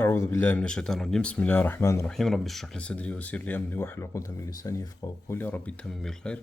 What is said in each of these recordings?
Euzu billahi mineşşeytanirracim. Bismillahirrahmanirrahim. Rabbi şrah li sadri ve sirli emri ve hlul ukdem min lisani yefkahu kavli. Rabbi temmil hayr.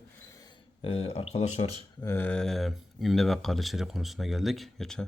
Ee, arkadaşlar e, imle ve kardeşleri konusuna geldik. Geçen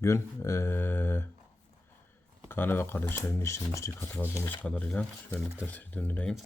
gün e, Kane ve kardeşlerini işlemiştik hatırladığımız kadarıyla. Şöyle defteri döndüreyim.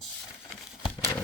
E,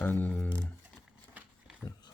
en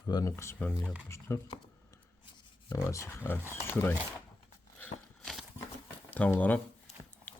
haberin kısmını yapmıştık. Nevasif. Evet şurayı. Tam olarak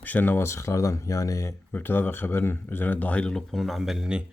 işte nevasıhlardan yani müpteda ve haberin üzerine dahil olup onun amelini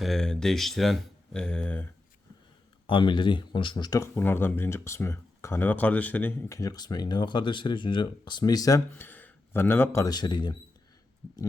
e, değiştiren e, amilleri konuşmuştuk. Bunlardan birinci kısmı kane ve kardeşleri, ikinci kısmı inne ve kardeşleri, üçüncü kısmı ise venne ve kardeşleriydi.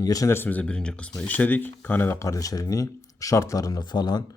Geçen dersimizde birinci kısmı işledik. Kane ve kardeşlerini, şartlarını falan,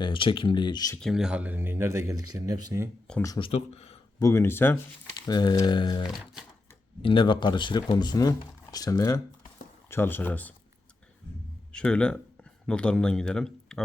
e, çekimli, çekimli hallerini, nerede geldiklerini hepsini konuşmuştuk. Bugün ise e, inne ve kardeşleri konusunu işlemeye çalışacağız. Şöyle notlarımdan gidelim. Ee,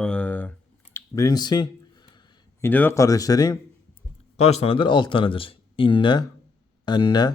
birincisi inne ve kardeşleri kaç tanedir? 6 tanedir. İnne, enne,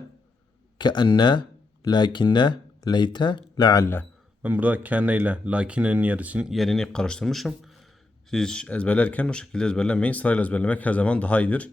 keenne, lakinne, leyte, lealle. Ben burada kenne ile lakinenin yerini, yerini karıştırmışım. Siz ezberlerken o şekilde ezberlemeyin. Sırayla ezberlemek her zaman daha iyidir.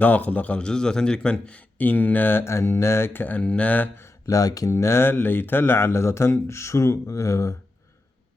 Daha akılda kalıcı. Zaten direkt ben inne, enne, keenne, lakinne, leyte, lealle. Zaten şu e,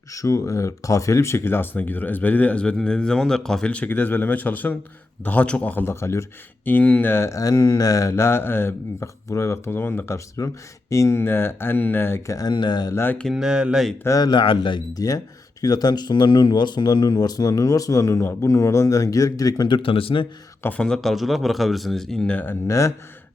şu e, kafiyeli bir şekilde aslında gidiyor. Ezberi de ezberlediğiniz zaman da kafiyeli şekilde ezberlemeye çalışın. Daha çok akılda kalıyor. İnne, enne, la, e, bak buraya baktığım zaman da karıştırıyorum. İnne, enne, keenne, lakinne, leyte, lealle diye. Çünkü zaten sonunda nun var, sonunda nun var, sonunda nun var, sonunda nun var. Bu nunlardan giderek direkt ben dört tanesini kafanıza kalıcı olarak bırakabilirsiniz. İnne, enne,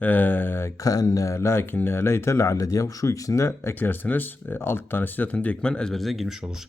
e, keenne, lakinne, leyte, lealle diye. Şu ikisini de eklerseniz e, alt tanesi zaten direktmen ezberinize girmiş olur.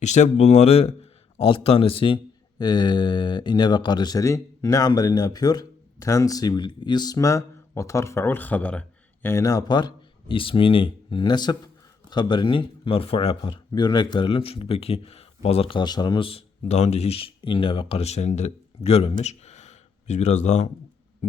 İşte bunları alt tanesi e, inne ve kardeşleri ne amelini yapıyor? Tensibil isme ve tarfa'ul habere. Yani ne yapar? İsmini nesip, haberini merfu yapar. Bir örnek verelim. Çünkü belki bazı arkadaşlarımız daha önce hiç inne ve kardeşlerini de görmemiş. Biz biraz daha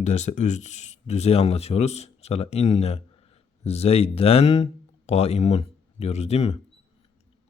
derse üst düzey anlatıyoruz. Mesela inne zeyden kaimun diyoruz değil mi?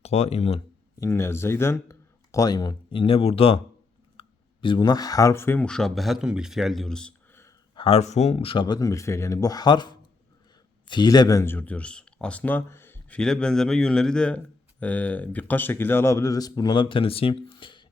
Kaimun. İnne zeyden kaimun. İnne burada biz buna harfi muşabbehetun bil fiil diyoruz. Harfu muşabbehetun bil fiil. Yani bu harf fiile benziyor diyoruz. Aslında fiile benzeme yönleri de e, birkaç şekilde alabiliriz. Bunlardan bir tanesi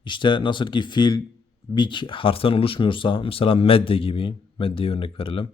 işte nasıl ki fiil bir harften oluşmuyorsa mesela medde gibi meddeye örnek verelim.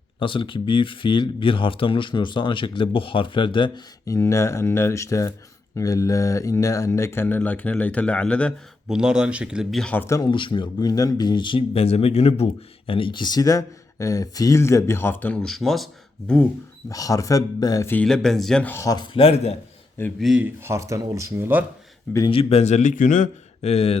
Nasıl ki bir fiil bir harften oluşmuyorsa aynı şekilde bu harfler de inne, enne işte el- inne, enne, kenne, lakine, leyte, lealle de bunlar da aynı şekilde bir harften oluşmuyor. Bu yüzden birinci benzeme günü bu. Yani ikisi de e, fiil de bir harften oluşmaz. Bu harfe e, fiile benzeyen harfler de e, bir harften oluşmuyorlar. Birinci benzerlik yönü e,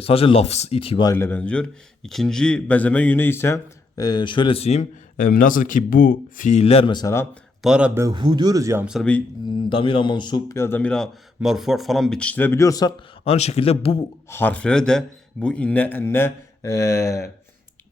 sadece lafız itibariyle benziyor. İkinci benzeme yönü ise e, şöyle söyleyeyim. E, nasıl ki bu fiiller mesela darabehu diyoruz ya mesela bir damira mansup ya da damira merfu falan bitiştirebiliyorsak aynı şekilde bu harflere de bu inne enne e,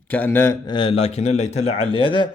keenne e, lakine leyte lealleye de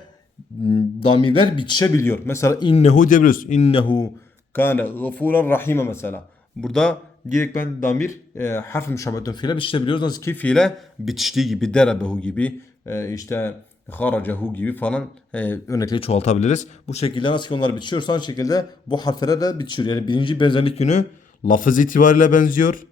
damirler bitişebiliyor. Mesela innehu diyebiliyoruz. İnnehu kâne gafûran rahime mesela. Burada direkt ben damir e, harf müşabbetun fiile bitişebiliyoruz. Nasıl ki fiile bitiştiği gibi derabehu gibi e, işte haracehu gibi falan e, örnekleri çoğaltabiliriz. Bu şekilde nasıl ki onlar bitişiyorsa aynı şekilde bu harflere de bitişiyor. Yani birinci benzerlik yönü lafız itibariyle benziyor.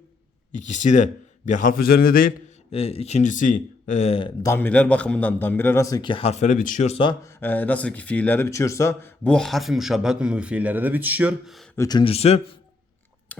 İkisi de bir harf üzerinde değil. E, ikincisi e, damirler bakımından damirler nasıl ki harflere bitişiyorsa e, nasıl ki fiillere bitişiyorsa bu harfi müşabbehat mü fiillere de bitişiyor. Üçüncüsü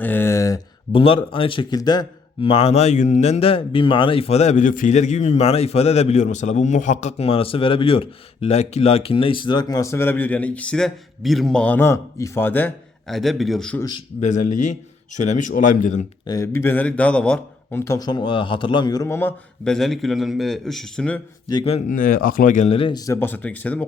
e, bunlar aynı şekilde mana yönünden de bir mana ifade edebiliyor. Fiiller gibi bir mana ifade edebiliyor mesela. Bu muhakkak manası verebiliyor. Lakin, lakinne istidrak manasını verebiliyor. Yani ikisi de bir mana ifade edebiliyor. Şu üç benzerliği söylemiş olayım dedim. Ee, bir benzerlik daha da var. Onu tam şu an e, hatırlamıyorum ama benzerlik yönlerinin e, üç üstünü ben e, aklıma gelenleri size bahsetmek istedim. O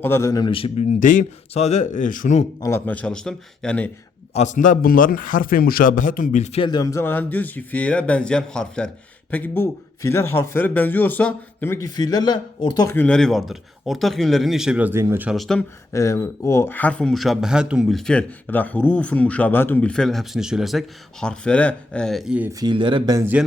kadar da önemli bir şey değil. Sadece e, şunu anlatmaya çalıştım. Yani aslında bunların harfi müşabehetun bil fiil dememizden hani diyoruz ki fiile benzeyen harfler. Peki bu fiiller harflere benziyorsa demek ki fiillerle ortak yönleri vardır. Ortak yönlerini işte biraz değinmeye çalıştım. Ee, o harfun muşabehatun bil fiil ya da hurufun muşabehatun bil fiil hepsini söylersek harflere, e, fiillere benzeyen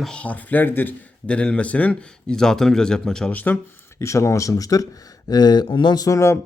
harflerdir denilmesinin izahatını biraz yapmaya çalıştım. İnşallah anlaşılmıştır. Ee, ondan sonra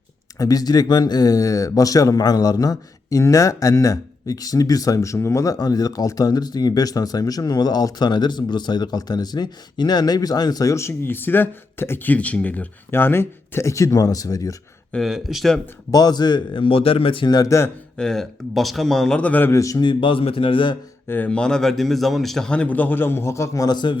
e, Biz direkt ben e, başlayalım manalarına. İnne enne. İkisini bir saymışım normalde. Hani dedik 6 tanedir. Çünkü 5 tane saymışım. Normalde 6 tanedir. Burada saydık 6 tanesini. İnne enneyi biz aynı sayıyoruz. Çünkü ikisi de tekid için gelir. Yani tekid manası veriyor. E, işte bazı modern metinlerde e, başka manalar da verebiliriz. Şimdi bazı metinlerde e, mana verdiğimiz zaman işte hani burada hocam muhakkak manası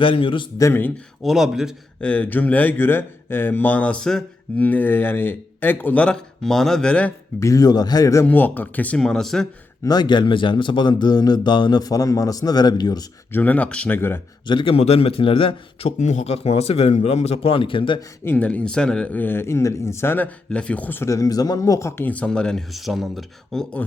vermiyoruz demeyin. Olabilir. E, cümleye göre e, manası e, yani ek olarak mana verebiliyorlar. Her yerde muhakkak kesin manası na gelmez yani. Mesela bazen dağını, dağını falan manasında verebiliyoruz. Cümlenin akışına göre. Özellikle modern metinlerde çok muhakkak manası verilmiyor. Ama mesela Kur'an-ı Kerim'de innel insane e, innel insane lefi husr dediğimiz zaman muhakkak insanlar yani hüsranlandır. O, o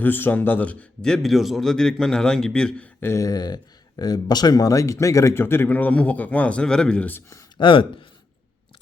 hüsrandadır diye biliyoruz. Orada direktmen herhangi bir e, e, başka bir manaya gitmeye gerek yok. Direktmen orada muhakkak manasını verebiliriz. Evet.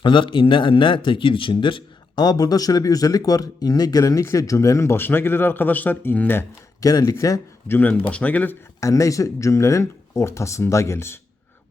Olarak inne enne tekid içindir. Ama burada şöyle bir özellik var. İnne genellikle cümlenin başına gelir arkadaşlar. İnne genellikle cümlenin başına gelir. Enne ise cümlenin ortasında gelir.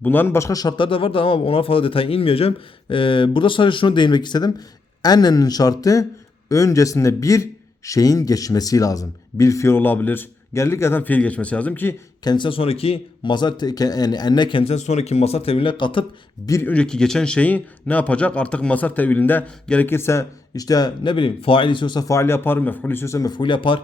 Bunların başka şartları da vardı ama ona fazla detay inmeyeceğim. Ee, burada sadece şunu değinmek istedim. Ennenin şartı öncesinde bir şeyin geçmesi lazım. Bir fiil olabilir. Genellikle zaten fiil geçmesi lazım ki kendisinden sonraki ke- yani enne kendisinden sonraki masa teviline katıp bir önceki geçen şeyi ne yapacak? Artık masa tevilinde gerekirse işte ne bileyim fail istiyorsa fail yapar, mef'ul istiyorsa mef'ul yapar,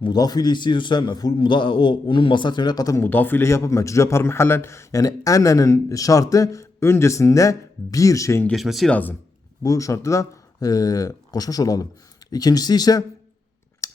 mudaf ile istiyorsa mef'ul muda, o onun masa teviline katıp mudaf ile yapıp mecrur yapar mehallen. Yani ennenin şartı öncesinde bir şeyin geçmesi lazım. Bu şartı da e, koşmuş olalım. İkincisi ise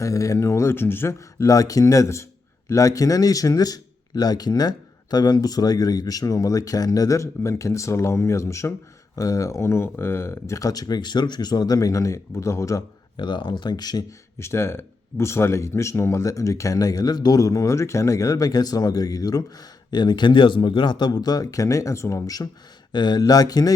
ee, yani oluyor üçüncüsü? Lakinnedir. Lakine ne içindir? Lakinne. Tabii ben bu sıraya göre gitmişim. Normalde kennedir. Ben kendi sıralamamı yazmışım. Ee, onu e, dikkat çekmek istiyorum. Çünkü sonra demeyin hani burada hoca ya da anlatan kişi işte bu sırayla gitmiş. Normalde önce kenne gelir. Doğrudur. Normalde önce kenne gelir. Ben kendi sırama göre gidiyorum. Yani kendi yazıma göre hatta burada kenneyi en son almışım. Ee, lakine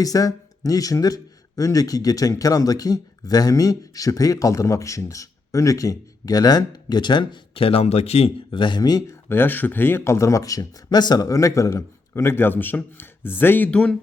ise niçindir? Önceki geçen kelamdaki vehmi şüpheyi kaldırmak içindir. Önceki gelen, geçen kelamdaki vehmi veya şüpheyi kaldırmak için. Mesela örnek verelim. Örnek yazmışım. Zeydun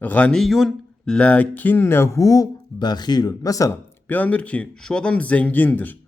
ganiyun lakinnehu bahilun. Mesela bir adam diyor ki şu adam zengindir.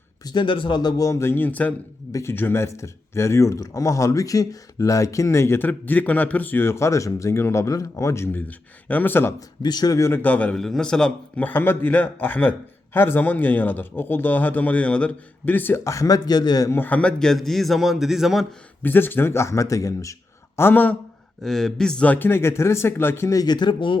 Biz ne deriz herhalde bu adam zenginse belki cömerttir, veriyordur. Ama halbuki lakin ne getirip direkt ne yapıyoruz? Yok kardeşim zengin olabilir ama cimridir. Yani mesela biz şöyle bir örnek daha verebiliriz. Mesela Muhammed ile Ahmet her zaman yan yanadır. Okulda her zaman yan yanadır. Birisi Ahmet gel e, Muhammed geldiği zaman dediği zaman biz deriz ki demek Ahmet de gelmiş. Ama e, biz zakine getirirsek lakineyi getirip onu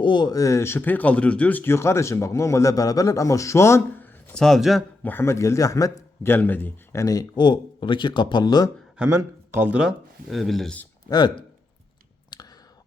o e, şüpheyi kaldırıyoruz. Diyoruz ki yok kardeşim bak normalde beraberler ama şu an sadece Muhammed geldi Ahmet gelmedi. Yani o oradaki kapalılığı hemen kaldırabiliriz. Evet.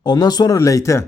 Ondan sonra leyte.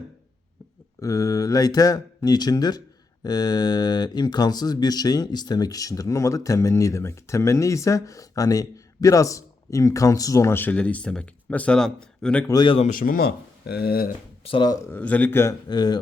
E, leyte niçindir? E, imkansız bir şeyi istemek içindir. Normalde temenni demek. Temenni ise hani biraz imkansız olan şeyleri istemek. Mesela örnek burada yazmamışım ama e, mesela özellikle e,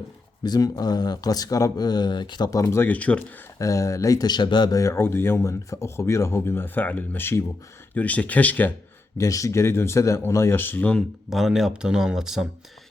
bizim e, klasik Arap e, kitaplarımıza geçiyor. E, Leyte şebabe yaudu yevmen fe uhbirahu bima fe'alel meşibu. Diyor işte keşke gençlik geri dönse de ona yaşlılığın bana ne yaptığını anlatsam.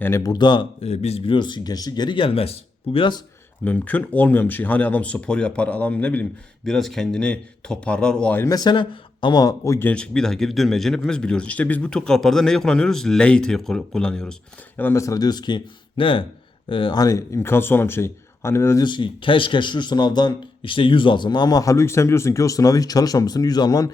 Yani burada e, biz biliyoruz ki gençlik geri gelmez. Bu biraz mümkün olmayan bir şey. Hani adam spor yapar, adam ne bileyim biraz kendini toparlar o ayrı mesele. Ama o gençlik bir daha geri dönmeyeceğini hepimiz biliyoruz. İşte biz bu tür kalıplarda neyi kullanıyoruz? Late'i kullanıyoruz. Ya da mesela diyoruz ki ne? Ee, hani imkansız olan bir şey. Hani mesela diyoruz ki keşke şu sınavdan işte 100 alsam ama halbuki sen biliyorsun ki o sınavı hiç çalışmamışsın 100 alman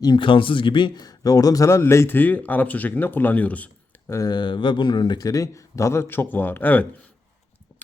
imkansız gibi ve orada mesela late'i Arapça şeklinde kullanıyoruz. Ee, ve bunun örnekleri daha da çok var. Evet.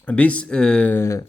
Biz ee,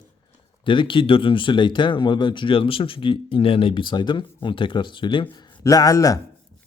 dedik ki dördüncüsü leyte ama ben üçüncü yazmışım çünkü ineğine bir saydım. Onu tekrar söyleyeyim. Lealle.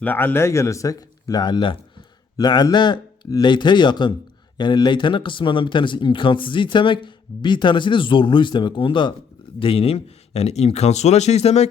Lealle'ye gelirsek. Lealle. Lealle leyteye yakın. Yani leytenin kısımlarından bir tanesi imkansızı istemek. Bir tanesi de zorluğu istemek. Onu da değineyim. Yani imkansız olan şey istemek.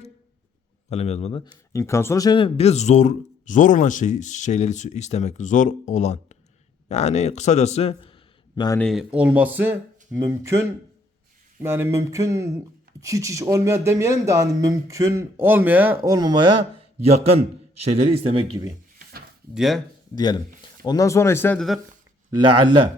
Kalem yazmadı. İmkansız olan şey bir de zor zor olan şey, şeyleri istemek. Zor olan. Yani kısacası yani olması mümkün yani mümkün hiç hiç olmaya demeyelim de hani mümkün olmaya olmamaya yakın şeyleri istemek gibi diye diyelim. Ondan sonra ise dedik lealle.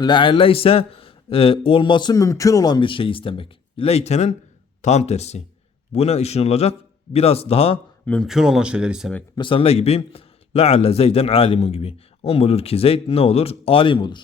Lealle ise e, olması mümkün olan bir şey istemek. Leyte'nin tam tersi. Buna işin olacak biraz daha mümkün olan şeyleri istemek. Mesela ne gibi? Lealle Zeyden alimun gibi. Umulur ki Zeyd ne olur? Alim olur.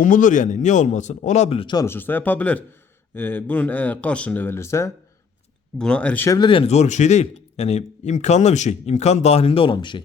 Umulur yani. Niye olmasın? Olabilir. Çalışırsa yapabilir. Ee, bunun e, karşılığını verirse buna erişebilir yani. Zor bir şey değil. Yani imkanlı bir şey. İmkan dahilinde olan bir şey.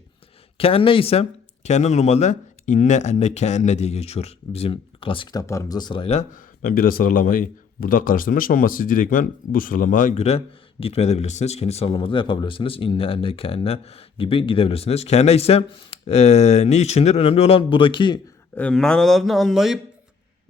Keenne ise keenne normalde inne enne keenne diye geçiyor. Bizim klasik kitaplarımızda sırayla. Ben biraz sıralamayı burada karıştırmışım ama siz direktmen bu sıralamaya göre gitmeyebilirsiniz. Kendi sıralamanızda yapabilirsiniz. İnne enne keenne gibi gidebilirsiniz. Keenne ise e, ne içindir? Önemli olan buradaki e, manalarını anlayıp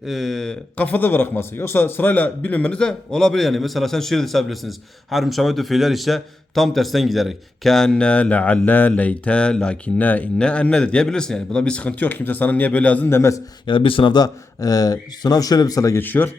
e, kafada bırakması. Yoksa sırayla bilmemeniz de olabilir yani. Mesela sen şöyle düşünebilirsiniz. Her müşabbet fiiller ise tam tersten giderek. Kenne, lealle, leyte, lakinne, inne, enne de diyebilirsin yani. Bunda bir sıkıntı yok. Kimse sana niye böyle yazdın demez. Ya da bir sınavda e, sınav şöyle bir sıra geçiyor.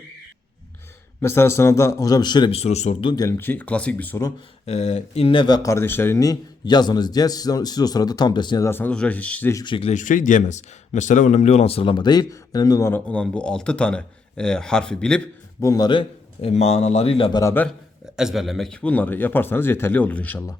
Mesela sınavda hoca bir şöyle bir soru sordu. Diyelim ki klasik bir soru. Ee, inne ve kardeşlerini yazınız diye siz, siz o sırada tam tersini yazarsanız hoca size hiçbir şekilde hiçbir şey diyemez. Mesela önemli olan sıralama değil. Önemli olan, olan bu 6 tane e, harfi bilip bunları e, manalarıyla beraber ezberlemek. Bunları yaparsanız yeterli olur inşallah.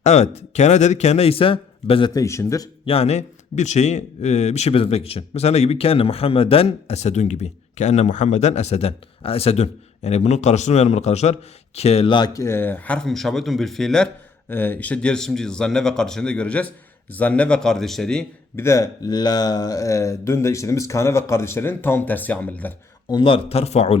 Evet. Kene dedik. Kene ise benzetme içindir. Yani bir şeyi e, bir şey benzetmek için. Mesela ne gibi? Kene Muhammeden esedun gibi. Kene Muhammeden eseden. Esedun. Yani bunu karıştırmayalım arkadaşlar. Ke la e, harf müşabbetun bil fiiller e, işte diğer isimci zanne ve kardeşlerini de göreceğiz. Zanne ve kardeşleri bir de la e, dün de işlediğimiz kane ve kardeşlerinin tam tersi ameller. Onlar terfa'ul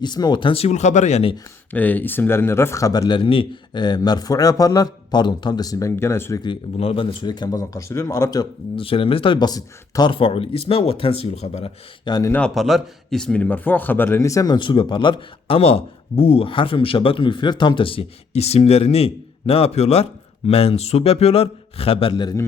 isme ve tensibul haber yani e, isimlerini ref haberlerini e, merfu yaparlar. Pardon tam desin ben gene sürekli bunları ben de söylerken bazen karıştırıyorum. Arapça söylemesi tabi basit. Tarfa'ul isme ve tensibul habere. Yani ne yaparlar? İsmini merfu haberlerini ise mensup yaparlar. Ama bu harfi müşabbetun bil tam tersi. İsimlerini ne yapıyorlar? Mensup yapıyorlar. Haberlerini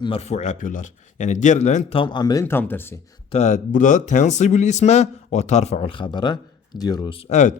merfu, yapıyorlar. Yani diğerlerinin tam amelin tam tersi. Ta, burada da tensibül isme ve tarfa'ul habere diyoruz. Evet.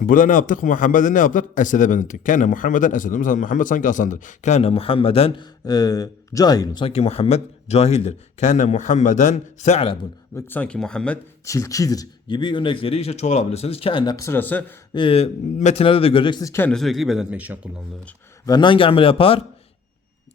Burada ne yaptık? Muhammed'e ne yaptık? Esed'e benzettik. Kâne Muhammeden Esed'e. Mesela Muhammed sanki asandır. Kâne Muhammeden e, cahilun. Sanki Muhammed cahildir. Kâne Muhammeden se'lebun. Sanki Muhammed tilkidir gibi örnekleri işte çoğalabilirsiniz. Kâne kısacası e, metinlerde de göreceksiniz. Kâne sürekli benzetmek için kullanılır. Ve hangi amel yapar?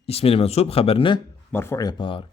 İsmini mensup, haberini marfu yapar.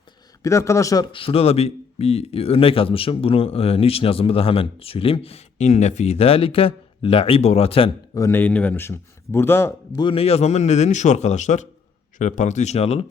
Bir de arkadaşlar şurada da bir, bir örnek yazmışım. Bunu e, niçin yazdığımı da hemen söyleyeyim. İnne fi zalike la'ibraten örneğini vermişim. Burada bu örneği yazmamın nedeni şu arkadaşlar. Şöyle parantez içine alalım.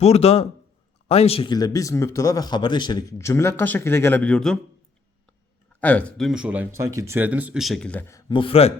Burada aynı şekilde biz müpteda ve haberde işledik. Cümle kaç şekilde gelebiliyordu? Evet duymuş olayım. Sanki söylediğiniz üç şekilde. Mufred,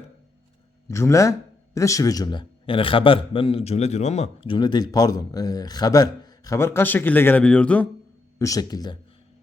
cümle bir de şive cümle. Yani haber. Ben cümle diyorum ama cümle değil pardon. Ee, haber. Haber kaç şekilde gelebiliyordu? Üç şekilde.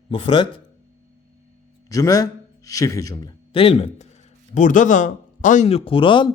Mufred, cümle, şibhi cümle. Değil mi? Burada da aynı kural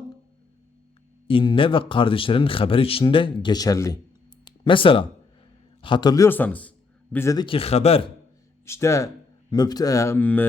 inne ve kardeşlerin haberi içinde geçerli. Mesela hatırlıyorsanız biz dedik ki haber işte mübte, e,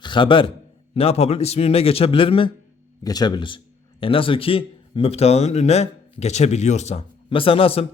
haber ne yapabilir? İsminin önüne geçebilir mi? Geçebilir. Yani nasıl ki müptelanın önüne geçebiliyorsa. Mesela nasıl?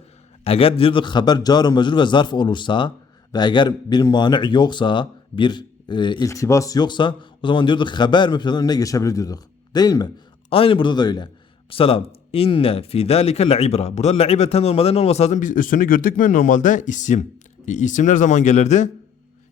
Eğer diyorduk haber car mecrur ve zarf olursa ve eğer bir mani yoksa bir e, iltibas yoksa o zaman diyorduk haber müptelanın önüne geçebilir diyorduk. Değil mi? Aynı burada da öyle. Mesela inne fi zalika la'ibra. Burada la'ibeten normalde ne olması lazım? Biz üstünü gördük mü? Normalde isim. E, isim ne zaman gelirdi?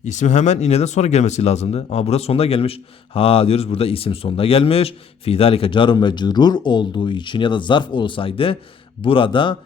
İsim hemen inneden sonra gelmesi lazımdı. Ama burada sonda gelmiş. Ha diyoruz burada isim sonda gelmiş. Fi zalika carun mecrur olduğu için ya da zarf olsaydı burada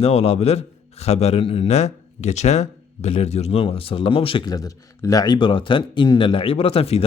ne olabilir? Haberin önüne geçebilir diyoruz. Normalde sıralama bu şekildedir. La ibraten inne la ibraten fi.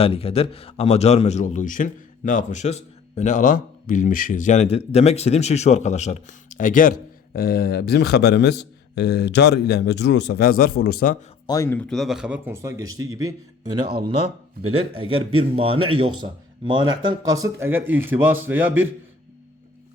Ama car mecrur olduğu için ne yapmışız? Öne alabilmişiz. Yani de- demek istediğim şey şu arkadaşlar. Eğer e, bizim haberimiz e, car ile mecrur olursa veya zarf olursa aynı müpteda ve haber konusuna geçtiği gibi öne alınabilir eğer bir mani yoksa. Manekten kasıt eğer iltibas veya bir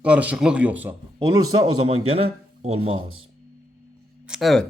karışıklık yoksa. Olursa o zaman gene olmaz. Evet.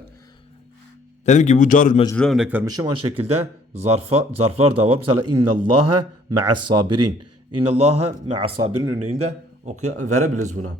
Dediğim gibi bu carül mecrure örnek vermişim. Aynı şekilde zarfa, zarflar da var. Mesela innallâhe ma'as sabirin. İnnallâhe ma'as sabirin örneğinde okuya, verebiliriz buna.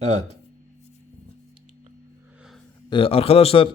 Evet. Ee, arkadaşlar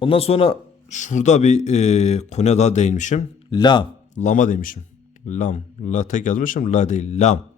ondan sonra şurada bir e, konuya daha değinmişim. La. Lama demişim. Lam. La tek yazmışım. La değil. Lam.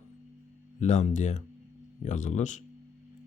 Lam diye yazılır.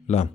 Lam.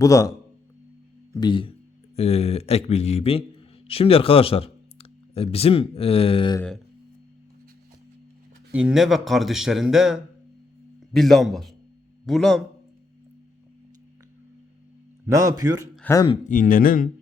Bu da bir e, ek bilgi gibi. Şimdi arkadaşlar e, bizim e, inne ve kardeşlerinde bir lam var. Bu lam ne yapıyor? Hem innenin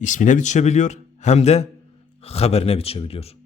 ismine bitişebiliyor hem de haberine bitişebiliyor.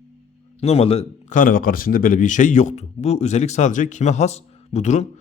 Normalde kane ve kardeşlerinde böyle bir şey yoktu. Bu özellik sadece kime has? Bu durum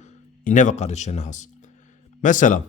inne ve kardeşlerine has. Mesela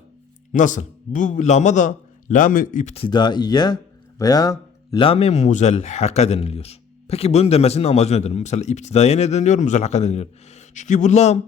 nasıl? Bu lama da lam-ı iptidaiye veya lam-ı muzelhaka deniliyor. Peki bunun demesinin amacı nedir? Mesela iptidaiye ne deniliyor? Muzelhaka deniliyor. Çünkü bu lam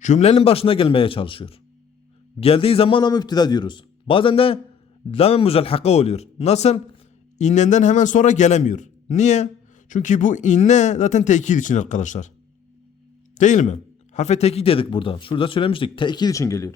cümlenin başına gelmeye çalışıyor. Geldiği zaman ama iptida diyoruz. Bazen de lam-ı muzelhaka oluyor. Nasıl? İnnenden hemen sonra gelemiyor. Niye? Çünkü bu inne zaten tekit için arkadaşlar. Değil mi? Harfe tekit dedik burada. Şurada söylemiştik. Tekit için geliyor.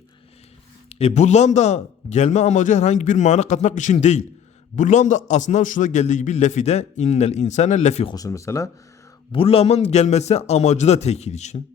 E bu lam da gelme amacı herhangi bir mana katmak için değil. Bu lam da aslında şurada geldiği gibi lefide innel insane lefi husr mesela. Bu lamın gelmesi amacı da tekit için.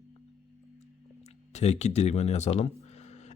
Tekit direkt ben yazalım.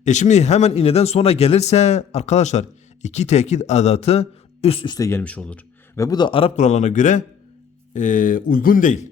E şimdi hemen ineden sonra gelirse arkadaşlar iki tekit adatı üst üste gelmiş olur. Ve bu da Arap kurallarına göre e, uygun değil.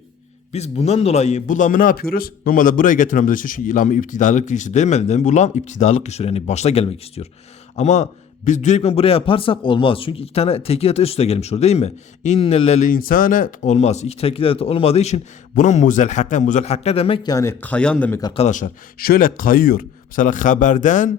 Biz bundan dolayı bu lamı ne yapıyoruz? Normalde buraya getirmemiz için çünkü lamı iptidalık mi? Yani bu lam iptidalık istiyor yani başta gelmek istiyor. Ama biz direktmen buraya yaparsak olmaz. Çünkü iki tane tekit üst üste gelmiş olur değil mi? İnnellel insane olmaz. İki tekit olmadığı için buna muzelhaka. Muzelhaka demek yani kayan demek arkadaşlar. Şöyle kayıyor. Mesela haberden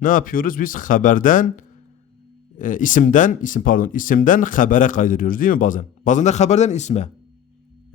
ne yapıyoruz? Biz haberden e, isimden isim pardon isimden habere kaydırıyoruz değil mi bazen? Bazen de haberden isme.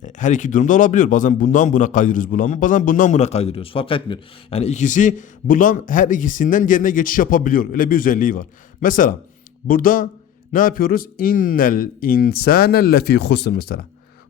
E, Her iki durumda olabiliyor. Bazen bundan buna kaydırıyoruz bulamı. Bazen bundan buna kaydırıyoruz. Fark etmiyor. Yani ikisi bulam her ikisinden yerine geçiş yapabiliyor. Öyle bir özelliği var. Mesela burada ne yapıyoruz? İnnel insane lefi husr mesela.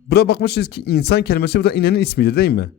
Burada bakmışız ki insan kelimesi burada innenin ismidir değil mi?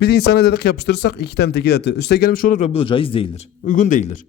Biz insana dedik yapıştırırsak iki tane tekil eti üste gelmiş olur ve bu da caiz değildir. Uygun değildir.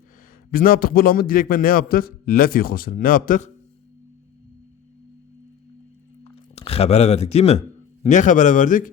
Biz ne yaptık bu lamı direktmen ne yaptık? Lefi husr. Ne yaptık? Habere verdik değil mi? Niye habere verdik?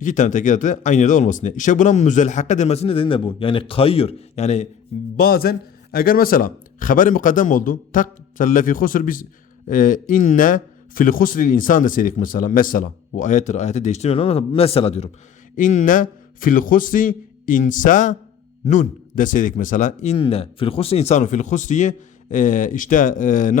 İki tane tekil eti aynı yerde olmasın diye. İşte buna müzelhaka denmesinin nedeni de bu. Yani kayıyor. Yani bazen eğer mesela haberi mukaddem oldu. Tak lefi husr biz e, inne fil husril insan deseydik mesela. Mesela. Bu ayettir. Ayeti değiştirmiyorum ama mesela diyorum. İnne fil husri insanun deseydik mesela. İnne fil husri insanu fil husriyi e, işte e, ne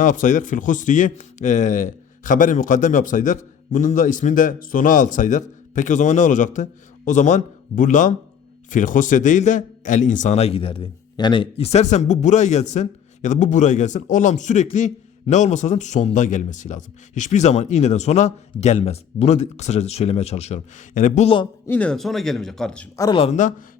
yapsaydık? Fil husriyi e, haberi mukaddem yapsaydık. Bunun da ismini de sona alsaydık. Peki o zaman ne olacaktı? O zaman bu lam fil değil de el insana giderdi. Yani istersen bu buraya gelsin ya da bu buraya gelsin. O lam sürekli ne olması lazım? Sonda gelmesi lazım. Hiçbir zaman iğneden sonra gelmez. Bunu kısaca söylemeye çalışıyorum. Yani bu lam iğneden sonra gelmeyecek kardeşim. Aralarında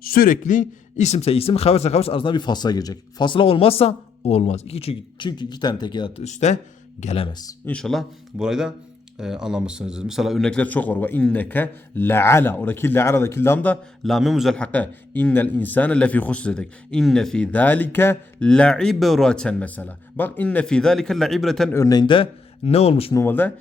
sürekli isimse isim, haberse haber arasında bir fasla girecek. Fasla olmazsa olmaz. İki, çünkü, çünkü iki tane tekilat üstte gelemez. İnşallah burayı da e, anlamışsınızdır. Mesela örnekler çok var. Ve inneke le'ala. Oradaki le'ala'daki lam da lam-ı müzelhaka. İnnel insane lefi husr dedik. İnne fi zâlike le'ibreten mesela. Bak inne fi zâlike le'ibreten örneğinde ne olmuş normalde?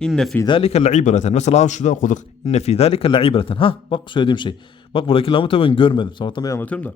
İnne fi zâlike le'ibreten. Mesela şurada okuduk. İnne fi zâlike le'ibreten. Ha bak söylediğim şey. Bak buradaki lamı tabi ben görmedim. Sabahtan beri anlatıyorum da.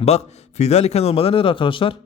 Bak fi zâlike normalde nedir arkadaşlar?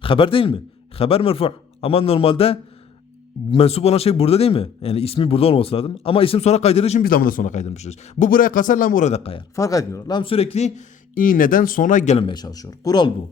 Haber değil mi? Haber merfu. Ama normalde mensup olan şey burada değil mi? Yani ismi burada olması lazım. Ama isim sonra kaydırdığı için biz lamı da sonra kaydırmışız. Bu buraya kasar lam burada kayar. Fark etmiyor. Lam sürekli iğneden sonra gelmeye çalışıyor. Kural bu.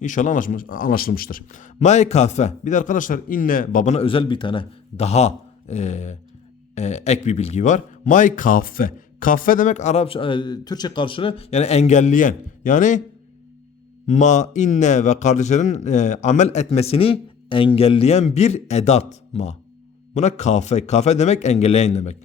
İnşallah anlaşılmış, anlaşılmıştır. May kafe. Bir de arkadaşlar inne babana özel bir tane daha e, e, ek bir bilgi var. May kafe. Kafe demek Arapça, e, Türkçe karşılığı yani engelleyen. Yani ma inne ve kardeşlerin e, amel etmesini engelleyen bir edat ma. Buna kafe. Kafe demek engelleyen demek.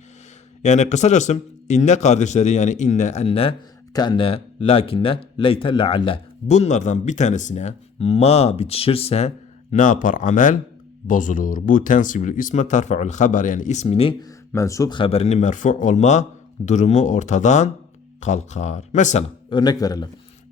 Yani kısacası inne kardeşleri yani inne enne Kenne, lakinne, leyte, lealle. Bunlardan bir tanesine ma bitişirse ne yapar amel? Bozulur. Bu tensibül isme tarfa'ul haber yani ismini mensup haberini merfu olma durumu ortadan kalkar. Mesela örnek verelim.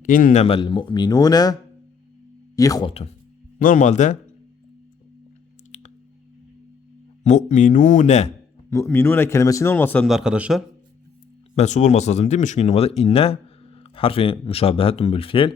İnnemel mu'minune ihvetun. Normalde mu'minune mu'minune kelimesi ne olması lazım arkadaşlar? Mensup olması lazım değil mi? Çünkü normalde inne harfi müşabehetun bil fiil.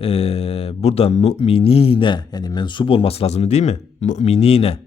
Ee, burada mu'minine yani mensup olması lazım değil mi? Mu'minine.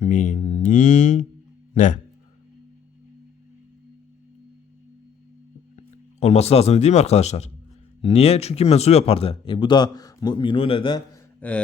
Mu'minine. Olması lazım değil mi arkadaşlar? Niye? Çünkü mensup yapardı. E bu da mu'minune de e,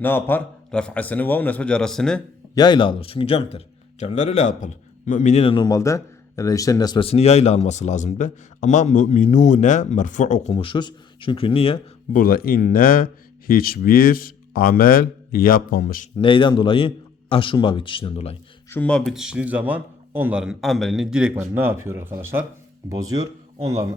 ne yapar? Raf'asını ve nesbe carasını ya ile alır. Çünkü cem'tir. Cem'ler öyle yapılır. Müminine normalde e, işte nesbesini ya ile alması lazımdı. Ama müminune merfu okumuşuz. Çünkü niye? Burada inne hiçbir amel yapmamış. Neyden dolayı? Aşuma bitişinden dolayı. Şuma bitiştiği zaman onların amelini direktmen ne yapıyor arkadaşlar? Bozuyor. Onların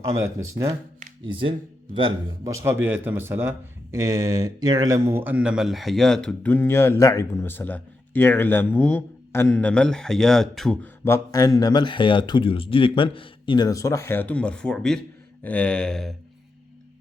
amel etmesine izin vermiyor. Başka bir ayette mesela İ'lemu ennemel hayatu dünya la'ibun mesela. İ'lemu ennemel hayatu. Bak ennemel hayatu diyoruz. Direktmen ineden sonra hayatun merfu' bir e,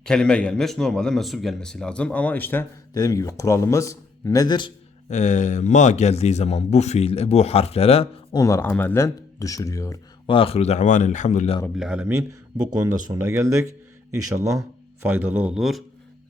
kelime gelmiş. Normalde mensup gelmesi lazım. Ama işte dediğim gibi kuralımız nedir? E, ma geldiği zaman bu fiil, bu harflere onlar amelden düşürüyor. Ve ahiru da'van elhamdülillahi rabbil alemin. Bu konuda sonuna geldik. İnşallah faydalı olur.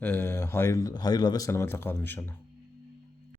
E, hayır, hayırla ve selametle kalın inşallah.